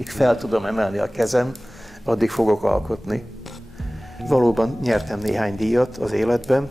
amíg fel tudom emelni a kezem, addig fogok alkotni. Valóban nyertem néhány díjat az életben.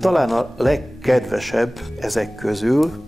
Talán a legkedvesebb ezek közül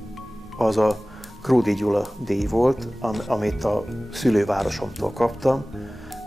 az a Krúdi Gyula díj volt, amit a szülővárosomtól kaptam,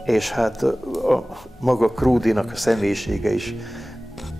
és hát a maga Krúdinak a személyisége is,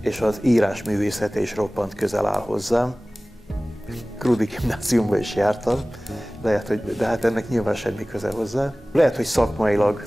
és az írás művészete is roppant közel áll hozzám. Krúdi gimnáziumba is jártam, lehet, hogy, de hát ennek nyilván semmi köze hozzá. Lehet, hogy szakmailag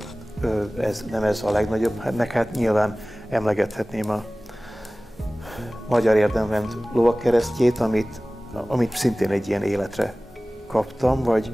ez nem ez a legnagyobb, hát meg hát nyilván emlegethetném a Magyar Érdemrend lovakkeresztjét, amit, amit szintén egy ilyen életre kaptam, vagy,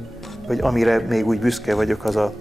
vagy amire még úgy büszke vagyok, az a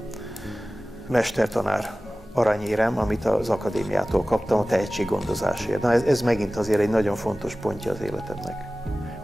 mestertanár aranyérem, amit az akadémiától kaptam a tehetséggondozásért. Na ez, ez megint azért egy nagyon fontos pontja az életemnek,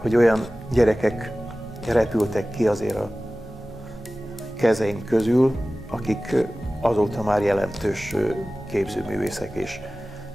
hogy olyan gyerekek repültek ki azért a kezeink közül, akik azóta már jelentős képzőművészek, és,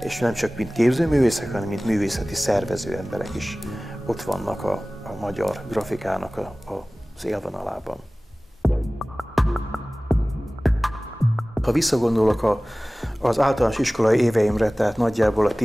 és nem csak mint képzőművészek, hanem mint művészeti szervező emberek is ott vannak a, a magyar grafikának a, a, az élvonalában. Ha visszagondolok a, az általános iskolai éveimre, tehát nagyjából a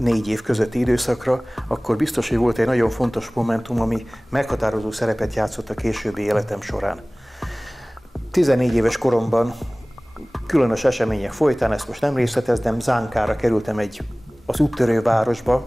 10-14 év közötti időszakra, akkor biztos, hogy volt egy nagyon fontos momentum, ami meghatározó szerepet játszott a későbbi életem során. 14 éves koromban különös események folytán, ezt most nem részletezem, Zánkára kerültem egy az úttörő városba,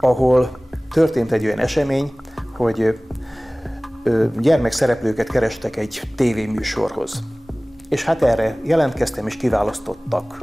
ahol történt egy olyan esemény, hogy gyermekszereplőket kerestek egy tévéműsorhoz. És hát erre jelentkeztem és kiválasztottak.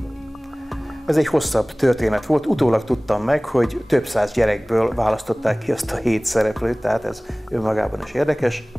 Ez egy hosszabb történet volt, utólag tudtam meg, hogy több száz gyerekből választották ki azt a hét szereplőt, tehát ez önmagában is érdekes.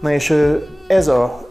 Na és ez a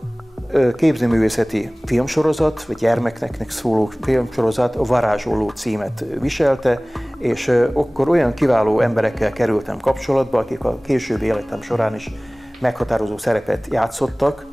képzőművészeti filmsorozat, vagy gyermeknek szóló filmsorozat a Varázsoló címet viselte, és akkor olyan kiváló emberekkel kerültem kapcsolatba, akik a későbbi életem során is meghatározó szerepet játszottak,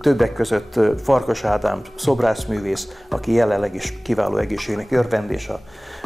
többek között Farkas Ádám szobrászművész, aki jelenleg is kiváló egészségnek örvend, a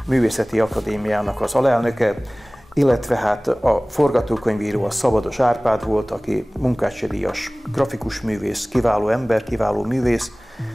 Művészeti Akadémiának az alelnöke, illetve hát a forgatókönyvíró a Szabados Árpád volt, aki munkácsedíjas grafikus művész, kiváló ember, kiváló művész,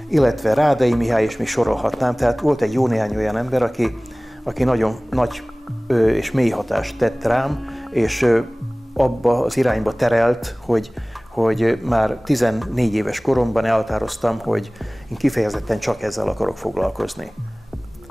illetve Rádai Mihály, és még sorolhatnám, tehát volt egy jó néhány olyan ember, aki, aki nagyon nagy és mély hatást tett rám, és abba az irányba terelt, hogy, hogy már 14 éves koromban elhatároztam, hogy én kifejezetten csak ezzel akarok foglalkozni.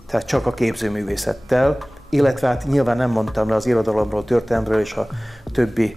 Tehát csak a képzőművészettel, illetve hát nyilván nem mondtam le az irodalomról, történelemről és a többi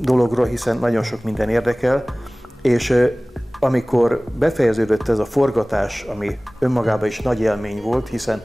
dologról, hiszen nagyon sok minden érdekel, és amikor befejeződött ez a forgatás, ami önmagában is nagy élmény volt, hiszen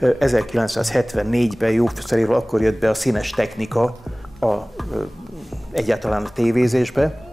1974-ben jó szeréről akkor jött be a színes technika a, egyáltalán a tévézésbe,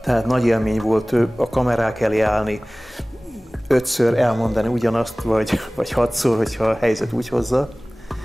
tehát nagy élmény volt a kamerák elé állni, ötször elmondani ugyanazt, vagy, vagy hatszor, hogyha a helyzet úgy hozza.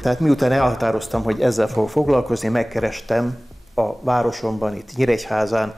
Tehát miután elhatároztam, hogy ezzel fogok foglalkozni, megkerestem a városomban, itt Nyíregyházán,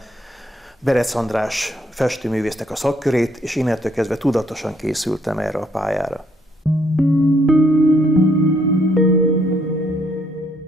Berec András festőművésznek a szakkörét, és innentől kezdve tudatosan készültem erre a pályára.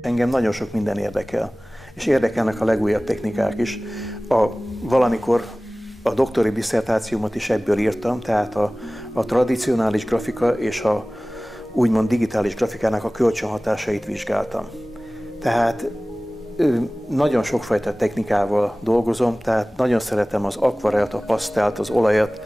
Engem nagyon sok minden érdekel, és érdekelnek a legújabb technikák is. A, valamikor a doktori diszertációmat is ebből írtam, tehát a, a tradicionális grafika és a úgymond digitális grafikának a kölcsönhatásait vizsgáltam. Tehát nagyon sokfajta technikával dolgozom, tehát nagyon szeretem az akvarelt, a pasztelt, az olajat,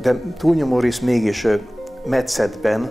de túlnyomó rész mégis metszetben,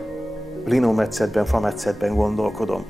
linometszetben, fametszetben gondolkodom.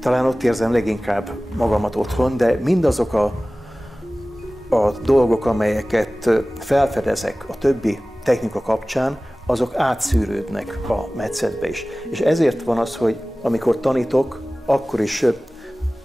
Talán ott érzem leginkább magamat otthon, de mindazok a a dolgok, amelyeket felfedezek a többi technika kapcsán, azok átszűrődnek a metszetbe is. És ezért van az, hogy amikor tanítok, akkor is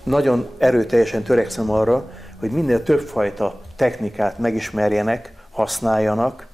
nagyon erőteljesen törekszem arra, hogy minél többfajta technikát megismerjenek, használjanak,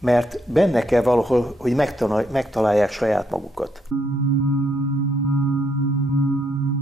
mert benne kell valahol, hogy megtalálják saját magukat.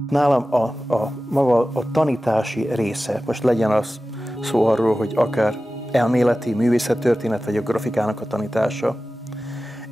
Nálam a, a maga a tanítási része, most legyen az szó arról, hogy akár elméleti, művészettörténet, vagy a grafikának a tanítása,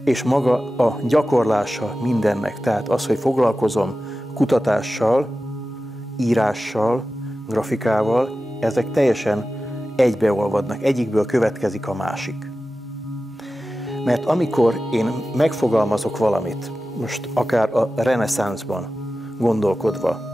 és maga a gyakorlása mindennek, tehát az, hogy foglalkozom kutatással, írással, grafikával, ezek teljesen egybeolvadnak, egyikből következik a másik. Mert amikor én megfogalmazok valamit, most akár a reneszánszban gondolkodva,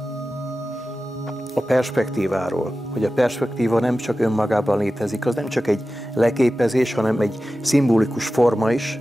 a perspektíváról, hogy a perspektíva nem csak önmagában létezik, az nem csak egy leképezés, hanem egy szimbolikus forma is,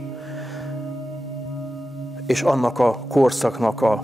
és annak a korszaknak, a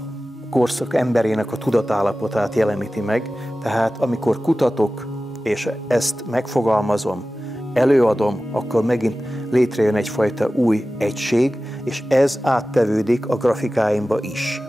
korszak emberének a tudatállapotát jeleníti meg. Tehát amikor kutatok, és ezt megfogalmazom, előadom, akkor megint létrejön egyfajta új egység, és ez áttevődik a grafikáimba is.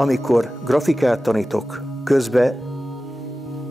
Amikor grafikát tanítok, közben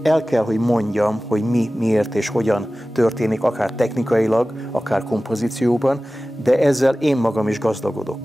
el kell, hogy mondjam, hogy mi, miért és hogyan történik, akár technikailag, akár kompozícióban, de ezzel én magam is gazdagodok.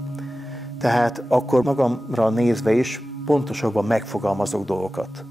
Tehát akkor magamra nézve is pontosabban megfogalmazok dolgokat.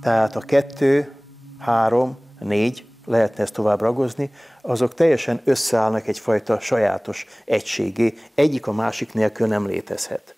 Tehát a kettő, három, négy, lehetne ezt tovább ragozni, azok teljesen összeállnak egyfajta sajátos egységé, egyik a másik nélkül nem létezhet.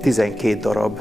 12 darab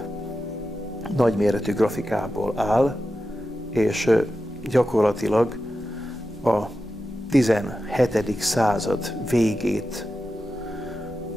nagyméretű grafikából áll, és gyakorlatilag a 17. század végét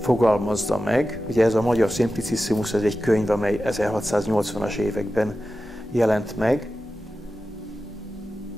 fogalmazza meg. Ugye ez a Magyar Simplicissimus, ez egy könyv, amely 1680-as években jelent meg,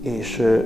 és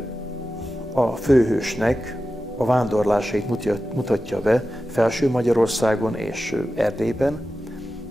a főhősnek a vándorlásait mutatja be Felső Magyarországon és Erdélyben,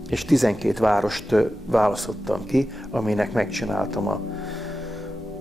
és 12 várost választottam ki, aminek megcsináltam a,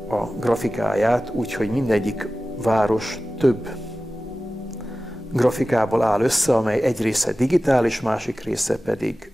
a grafikáját, úgyhogy mindegyik város több grafikából áll össze, amely egy része digitális, másik része pedig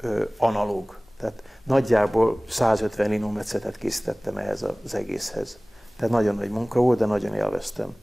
ö, analóg. Tehát nagyjából 150 linometszetet készítettem ehhez az egészhez. Tehát nagyon nagy munka volt, de nagyon élveztem.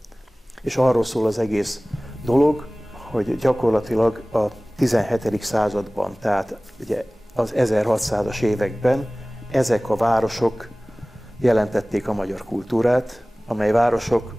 És arról szól az egész dolog, hogy gyakorlatilag a 17. században, tehát ugye az 1600-as években ezek a városok jelentették a magyar kultúrát, amely városok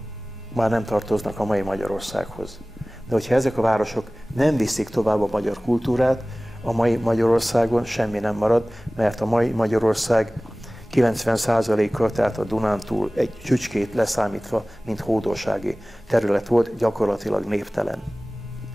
már nem tartoznak a mai Magyarországhoz. De hogyha ezek a városok nem viszik tovább a magyar kultúrát, a mai Magyarországon semmi nem marad, mert a mai Magyarország 90%-a, tehát a Dunántúl egy csücskét leszámítva, mint hódolsági terület volt, gyakorlatilag néptelen.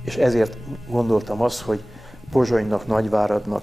És ezért gondoltam azt, hogy Pozsonynak, Nagyváradnak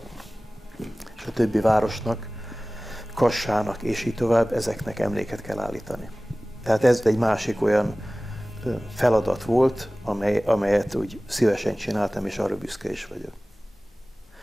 és a többi városnak, Kassának és így tovább, ezeknek emléket kell állítani. Tehát ez egy másik olyan feladat volt, amely, amelyet úgy szívesen csináltam, és arra büszke is vagyok.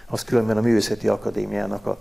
Az különben a Művészeti Akadémiának a,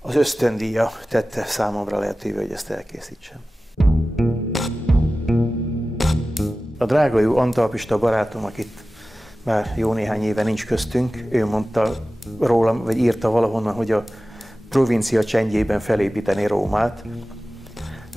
az ösztöndíja tette számomra lehetővé, hogy ezt elkészítsem. A drága jó antalpista barátom, akit már jó néhány éve nincs köztünk, ő mondta rólam, vagy írta valahonnan, hogy a provincia csendjében felépíteni Rómát.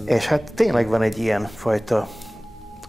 És hát tényleg van egy ilyen fajta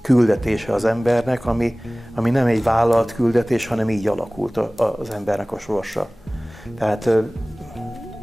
küldetése az embernek, ami, ami nem egy vállalt küldetés, hanem így alakult az embernek a sorsa. Tehát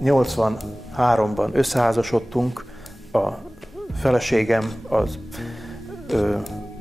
83-ban összeházasodtunk, a feleségem az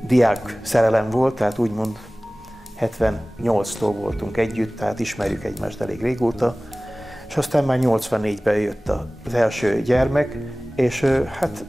diák szerelem volt, tehát úgymond 78-tól voltunk együtt, tehát ismerjük egymást elég régóta, és aztán már 84-ben jött az első gyermek, és hát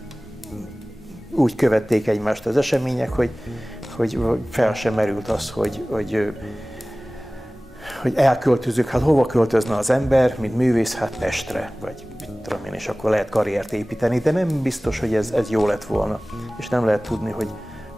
úgy követték egymást az események, hogy, hogy fel sem merült az, hogy, hogy, hogy elköltözünk, hát hova költözne az ember, mint művész, hát Pestre, vagy mit tudom én, és akkor lehet karriert építeni, de nem biztos, hogy ez, ez jó lett volna, és nem lehet tudni, hogy,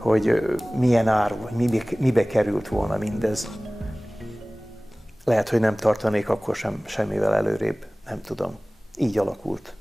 hogy milyen ár, vagy mibe, mibe került volna mindez. Lehet, hogy nem tartanék akkor sem semmivel előrébb, nem tudom. Így alakult.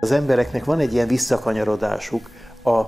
Az embereknek van egy ilyen visszakanyarodásuk a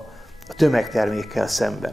tömegtermékkel szemben.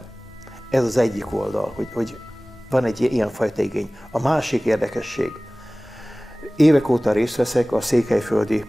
Ez az egyik oldal, hogy, hogy van egy ilyenfajta igény. A másik érdekesség. Évek óta részt veszek a Székelyföldi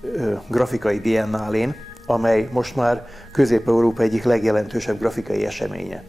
ö, grafikai biennálén, amely most már Közép-Európa egyik legjelentősebb grafikai eseménye.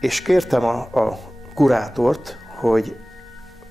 És kértem a, a kurátort, hogy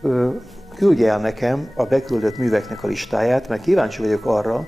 ö, küldje el nekem a beküldött műveknek a listáját, mert kíváncsi vagyok arra,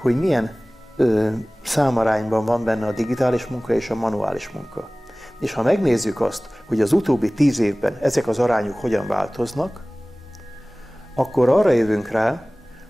hogy milyen ö, számarányban van benne a digitális munka és a manuális munka. És ha megnézzük azt, hogy az utóbbi tíz évben ezek az arányok hogyan változnak, akkor arra jövünk rá,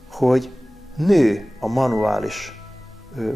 hogy nő a manuális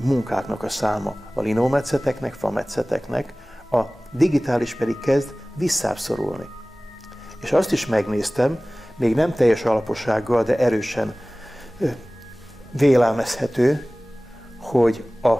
munkáknak a száma a linómetszeteknek, fametszeteknek, a digitális pedig kezd visszábszorulni. És azt is megnéztem, még nem teljes alapossággal, de erősen vélelmezhető, hogy a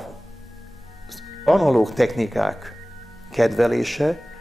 analóg technikák kedvelése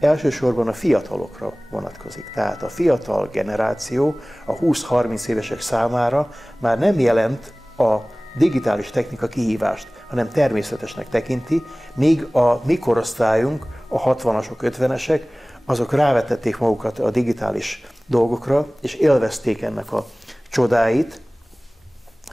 elsősorban a fiatalokra vonatkozik. Tehát a fiatal generáció, a 20-30 évesek számára már nem jelent a digitális technika kihívást, hanem természetesnek tekinti, míg a mi korosztályunk, a 60-asok, 50-esek, azok rávetették magukat a digitális dolgokra, és élvezték ennek a csodáit,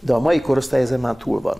de a mai korosztály ezen már túl van.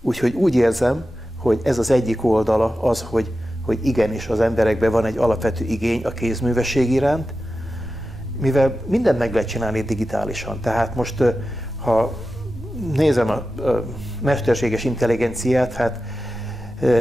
Úgyhogy úgy érzem, hogy ez az egyik oldala az, hogy, hogy igenis az emberekben van egy alapvető igény a kézművesség iránt, mivel mindent meg lehet csinálni digitálisan. Tehát most, ha nézem a mesterséges intelligenciát, hát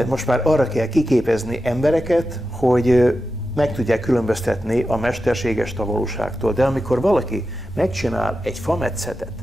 most már arra kell kiképezni embereket, hogy meg tudják különböztetni a mesterséges tavolóságtól. De amikor valaki megcsinál egy fametszetet,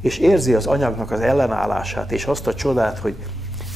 és érzi az anyagnak az ellenállását, és azt a csodát, hogy,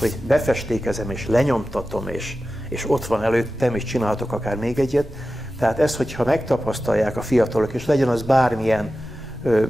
hogy befestékezem, és lenyomtatom, és, és ott van előttem, és csinálhatok akár még egyet. Tehát ez, hogyha megtapasztalják a fiatalok, és legyen az bármilyen, ö,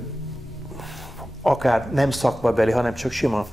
akár nem szakmabeli, hanem csak sima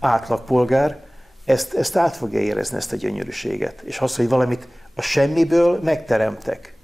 átlagpolgár, ezt, ezt át fogja érezni, ezt a gyönyörűséget. És az, hogy valamit a semmiből megteremtek.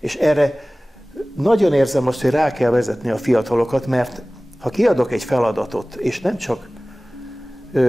És erre nagyon érzem azt, hogy rá kell vezetni a fiatalokat, mert ha kiadok egy feladatot, és nem csak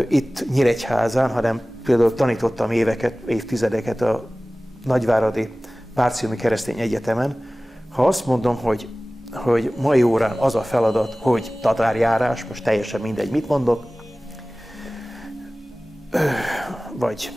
itt Nyíregyházán, hanem például tanítottam éveket, évtizedeket a Nagyváradi Párciumi Keresztény Egyetemen, ha azt mondom, hogy, hogy mai órán az a feladat, hogy tatárjárás, most teljesen mindegy, mit mondok, vagy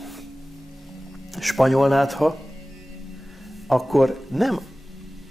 spanyolnátha, akkor nem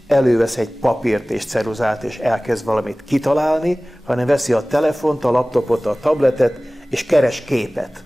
elővesz egy papírt és ceruzát, és elkezd valamit kitalálni, hanem veszi a telefont, a laptopot, a tabletet, és keres képet.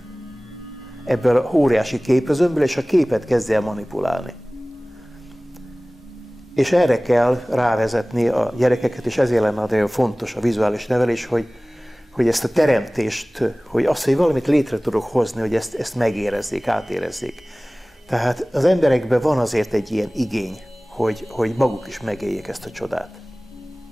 Ebből a óriási képözömből, és a képet kezdje el manipulálni. És erre kell rávezetni a gyerekeket, és ezért lenne nagyon fontos a vizuális nevelés, hogy, hogy ezt a teremtést, hogy azt, hogy valamit létre tudok hozni, hogy ezt, ezt megérezzék, átérezzék. Tehát az emberekben van azért egy ilyen igény, hogy, hogy maguk is megéljék ezt a csodát.